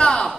진